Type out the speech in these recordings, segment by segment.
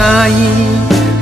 ใน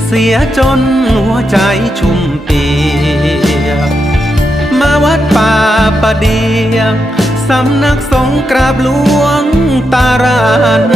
เสียจนหัวใจชุ่มเปียกมาวัดป่าประเดียกสำนักสงฆ์กราบหลวงตาราน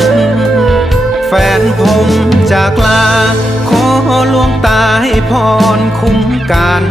แฟนผมจากลา ขอหลวงตาให้พรคุ้มกัน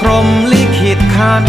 พรหมลิขิตคัน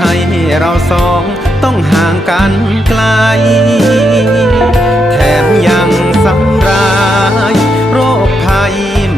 ให้เราสองต้องห่างกันไกล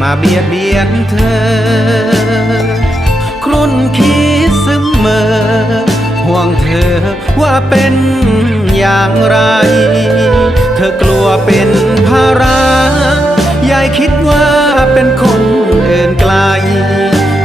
มาเบียดเบียนเธอ ครุ่นคิดซึมเมอห่วงเธอว่าเป็นอย่างไร เธอกลัวเป็นภาระยายคิดว่าเป็นคนเอื่นไกล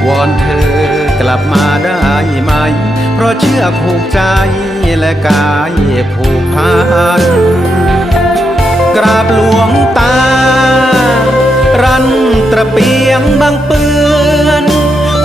วอนเธอกลับมาได้ไหม เพราะเชื่อผูกใจและกายผูกพันกราบหลวงตา รันตระเปียงบางเปือน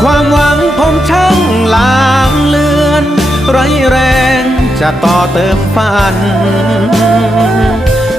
ความหวังผมช่างลางเลือน ไรแรงจะต่อเติมฝัน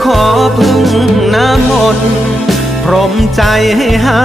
ขอพึ่งน้ำมนต์พรมใจให้หา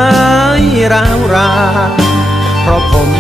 ยร้าวรา เพราะผม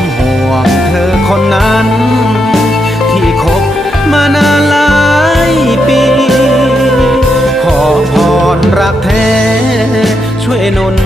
ช่วยนุน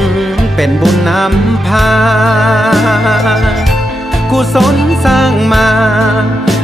เป็นบุญนำพา กุศลสร้างมา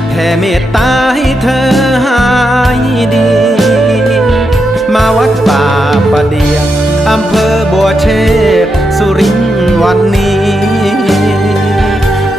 แผ่เมตตาให้เธอหายดี มาวัดป่าประเดียงอำเภอบัวเชษสุรินทร์วันนี้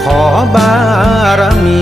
ขอบารมี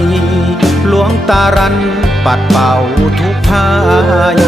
หลวงตารันปัดเป่าทุกภัย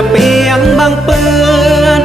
ระเปียงบางเปือน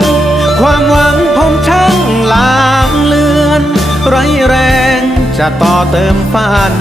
ความหวังผมช่างลางเลือน ไรแรงจะต่อเติมฝัน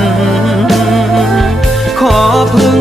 ขอพึ่ง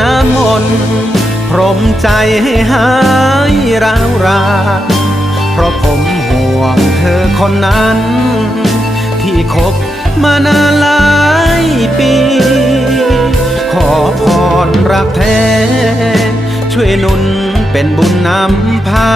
น้ำมนต์พรมใจให้หายร้าวรานเพราะผมห่วงเธอคนนั้น ที่คบมานานหลายปี ขอพรรักแท้ ช่วยนุน เป็นบุญนำพา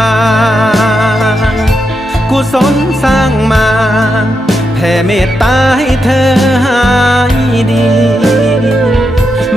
กุศลสร้างมาแผ่เมตตาให้เธอหายดี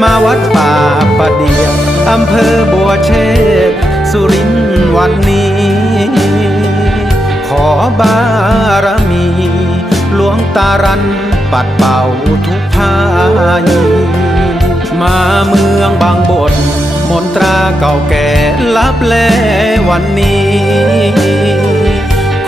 มาวัดป่าประเดียวอำเภอบัวเชษสุรินทร์วันนี้ ขอบารมี หลวงตารันปัดเป่าทุกพายมาเมืองบางบทมนตราเก่าแก่ ลับแลวันนี้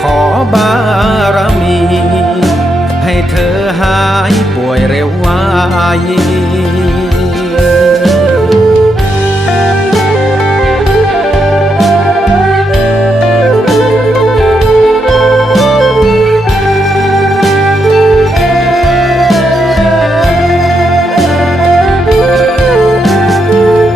ขอบารมี ให้เธอหายป่วยเร็ววาย